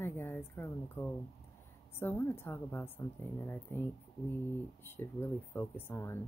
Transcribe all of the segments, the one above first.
Hi guys, Carla Nicole. So I want to talk about something that I think we should really focus on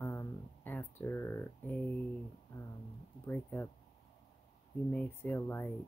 um, after a um, breakup. You may feel like,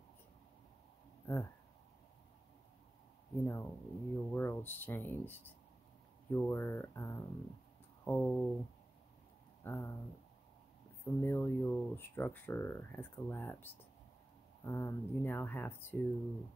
uh, you know, your world's changed, your um, whole uh, familial structure has collapsed. Um, you now have to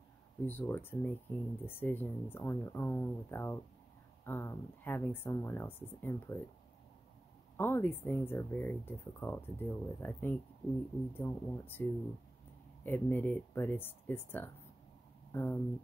resort to making decisions on your own without um, having someone else's input. All of these things are very difficult to deal with. I think we, we don't want to admit it, but it's it's tough. Um,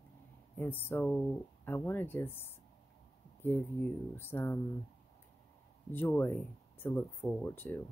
and so I want to just give you some joy to look forward to.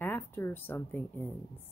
After something ends,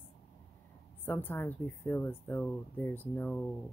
sometimes we feel as though there's no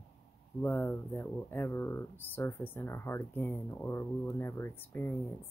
love that will ever surface in our heart again, or we will never experience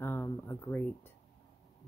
um, a great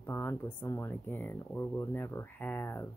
bond with someone again, or we'll never have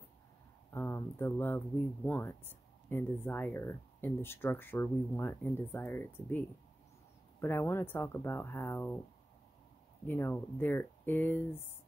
um, the love we want and desire in the structure we want and desire it to be. But I want to talk about how, you know, there is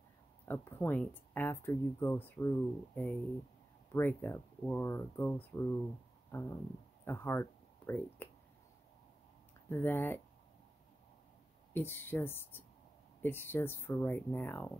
a point after you go through a breakup or go through um, a heartbreak that it's just it's just for right now.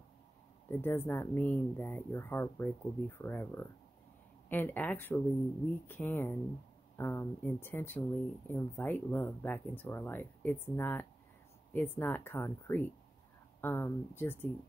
That does not mean that your heartbreak will be forever. And actually we can um, intentionally invite love back into our life. It's not it's not concrete. Um, just to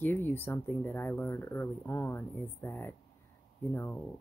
give you something that i learned early on is that you know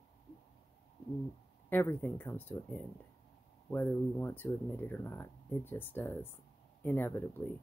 everything comes to an end, whether we want to admit it or not. It just does, inevitably.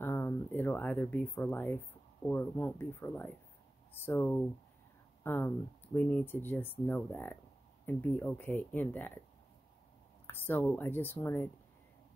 Um, it'll either be for life or it won't be for life. So um, we need to just know that and be okay in that. So I just wanted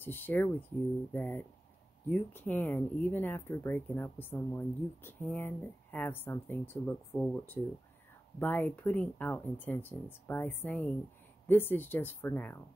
to share with you that you can, even after breaking up with someone, you can have something to look forward to by putting out intentions, by saying, This is just for now.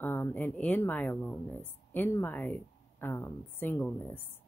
Um, and in my aloneness, in my um, singleness,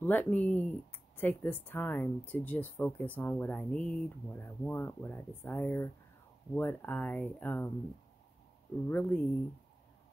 let me take this time to just focus on what I need, what I want, what I desire, what I um, really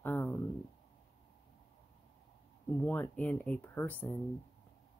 um, want in a person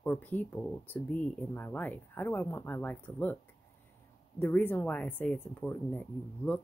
or people to be in my life. How do I want my life to look? The reason why I say it's important that you look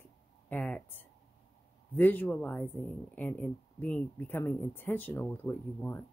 at visualizing and in being becoming intentional with what you want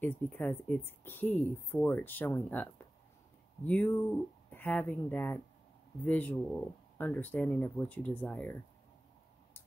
is because it's key for it showing up. You having that visual understanding of what you desire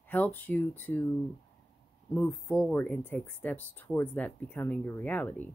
helps you to move forward and take steps towards that becoming your reality.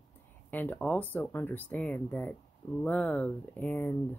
And also understand that love and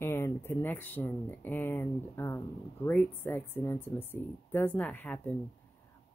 and connection and um, great sex and intimacy does not happen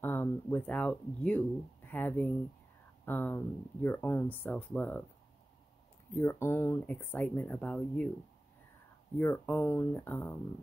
um, without you having um, your own self love, your own excitement about you, your own um,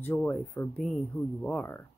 joy for being who you are.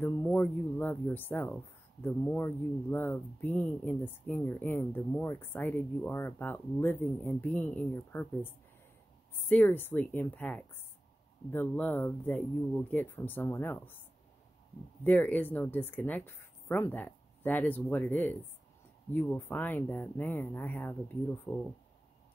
The more you love yourself, the more you love being in the skin you're in, the more excited you are about living and being in your purpose seriously impacts the love that you will get from someone else. There is no disconnect from that. That is what it is. You will find that, man, I have a beautiful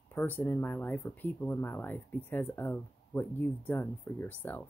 person in my life or people in my life because of what you've done for yourself,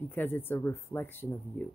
because it's a reflection of you.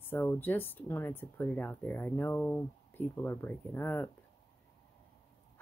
So just wanted to put it out there. I know people are breaking up.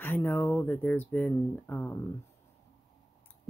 I know that there's been um,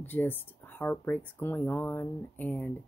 just heartbreaks going on. And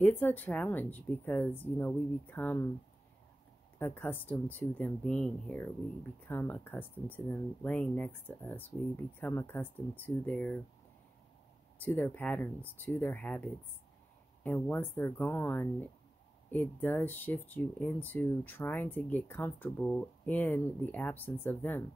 it's a challenge because you know we become accustomed to them being here. We become accustomed to them laying next to us. We become accustomed to their to their patterns to their habits. And once they're gone it does shift you into trying to get comfortable in the absence of them.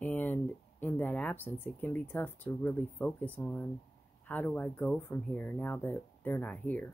And in that absence, it can be tough to really focus on how do I go from here now that they're not here.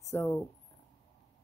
So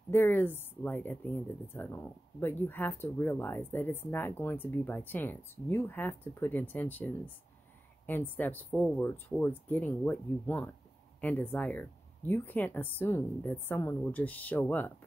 there is light at the end of the tunnel, but you have to realize that it's not going to be by chance. You have to put intentions and steps forward towards getting what you want and desire. You can't assume that someone will just show up.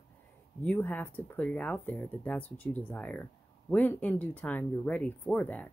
You have to put it out there that that's what you desire. When in due time you're ready for that.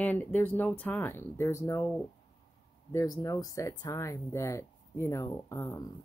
And there's no time. There's no there's no set time that, you know, um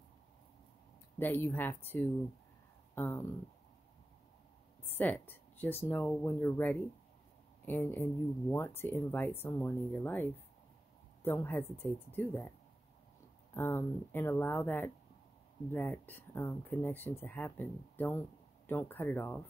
that you have to um set. Just know when you're ready and and you want to invite someone in your life, don't hesitate to do that um, and allow that that um, connection to happen. Don't don't cut it off.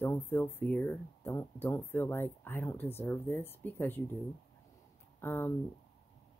Don't feel fear. Don't don't feel like I don't deserve this because you do. Um,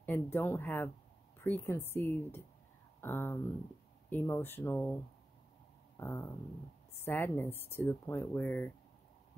and don't have preconceived um, emotional um, sadness to the point where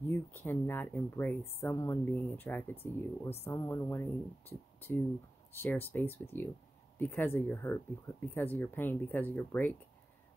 you cannot embrace someone being attracted to you or someone wanting to, to share space with you because of your hurt, because of your pain, because of your break,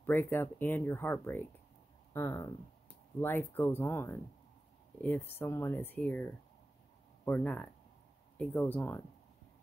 breakup, and your heartbreak. Um, life goes on if someone is here or not. It goes on.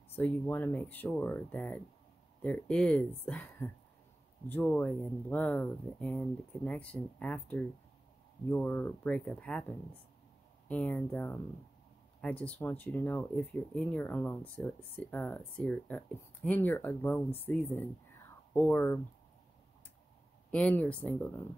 So you want to make sure that there is joy and love and connection after your breakup happens. And um, I just want you to know if you're in your alone uh, uh, in your alone season or in your singledom,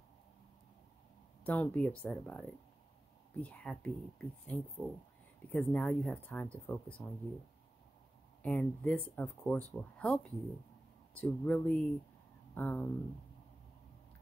don't be upset about it. Be happy, be thankful, because now you have time to focus on you. And this, of course, will help you to really um,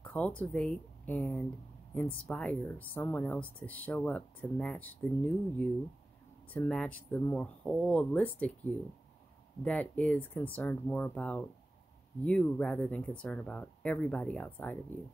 cultivate and inspire someone else to show up to match the new you to match the more holistic you that is concerned more about you rather than concerned about everybody outside of you.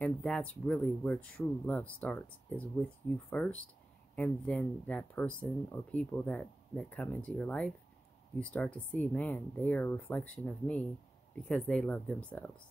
And that's really where true love starts is with you first and then that person or people that that come into your life, you start to see, man, they are a reflection of me because they love themselves.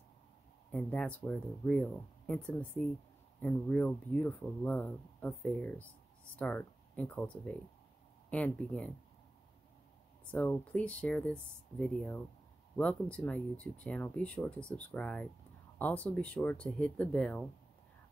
And that's where the real intimacy and real beautiful love affairs start and cultivate and begin. So please share this video. Welcome to my YouTube channel. Be sure to subscribe. Also be sure to hit the bell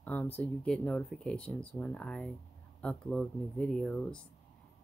um, so you get notifications when I upload new videos.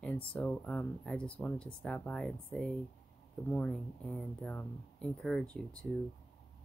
And so um, I just wanted to stop by and say good morning and um, encourage you to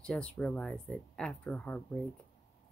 just realize that after a heartbreak,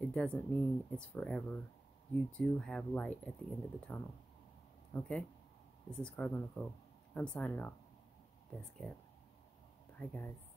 it doesn't mean it's forever. You do have light at the end of the tunnel. Okay? This is Carla Nicole. I'm signing off. Best kept. Bye, guys.